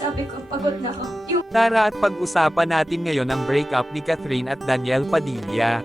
sabi ko, pagod na ako. Yung Tara at pag-usapan natin ngayon ang breakup ni Catherine at Daniel Padilla.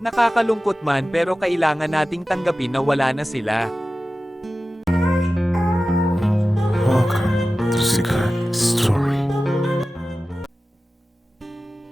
Nakakalungkot man pero kailangan nating tanggapin na wala na sila. Welcome to Sikat Story.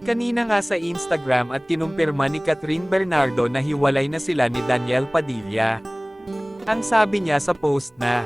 Kanina nga sa Instagram at kinumpirma ni Catherine Bernardo na hiwalay na sila ni Daniel Padilla. Ang sabi niya sa post na,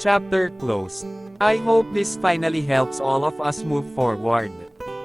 Chapter closed. I hope this finally helps all of us move forward.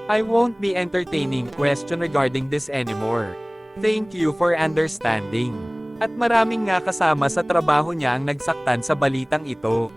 I won't be entertaining question regarding this anymore. Thank you for understanding. At maraming nga kasama sa trabaho niya ang nagsaktan sa balitang ito.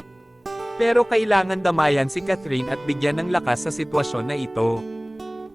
Pero kailangan damayan si Catherine at bigyan ng lakas sa sitwasyon na ito.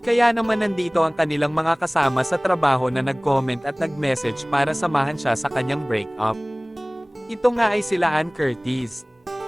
Kaya naman nandito ang kanilang mga kasama sa trabaho na nag-comment at nag-message para samahan siya sa kanyang breakup. Ito nga ay sila Ann Curtis,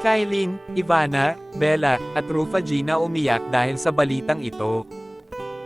Kylene, Ivana, Bella, at Rufa G na umiyak dahil sa balitang ito.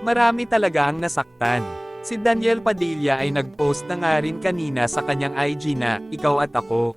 Marami talaga ang nasaktan. Si Daniel Padilla ay nag-post na nga rin kanina sa kanyang IG na, Ikaw at ako.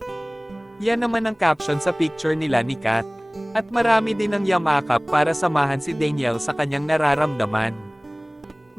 Yan naman ang caption sa picture nila ni Kat. At marami din ang yamakap para samahan si Daniel sa kanyang nararamdaman.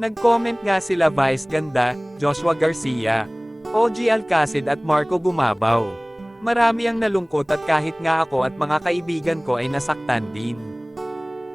Nag-comment nga sila Vice Ganda, Joshua Garcia, OG Alcacid at Marco Gumabaw. Marami ang nalungkot at kahit nga ako at mga kaibigan ko ay nasaktan din.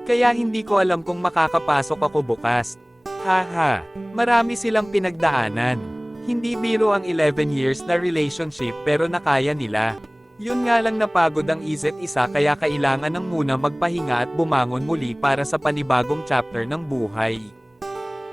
Kaya hindi ko alam kung makakapasok ako bukas. Haha, marami silang pinagdaanan. Hindi biro ang 11 years na relationship pero nakaya nila. Yun nga lang napagod ang isa't isa kaya kailangan ng muna magpahinga at bumangon muli para sa panibagong chapter ng buhay.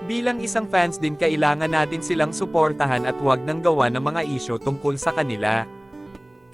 Bilang isang fans din kailangan natin silang suportahan at huwag nang gawa ng mga isyo tungkol sa kanila.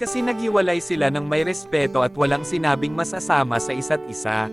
Kasi naghiwalay sila ng may respeto at walang sinabing masasama sa isa't isa.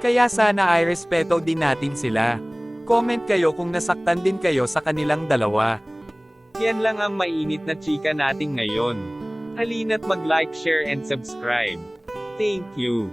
Kaya sana ay respeto din natin sila. Comment kayo kung nasaktan din kayo sa kanilang dalawa. Yan lang ang mainit na chika natin ngayon. Halina't mag-like, share and subscribe. Thank you.